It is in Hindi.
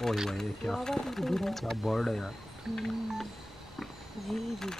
ओए ओए क्या? तो क्या बर्ड है। यार। हम्म। जी जी।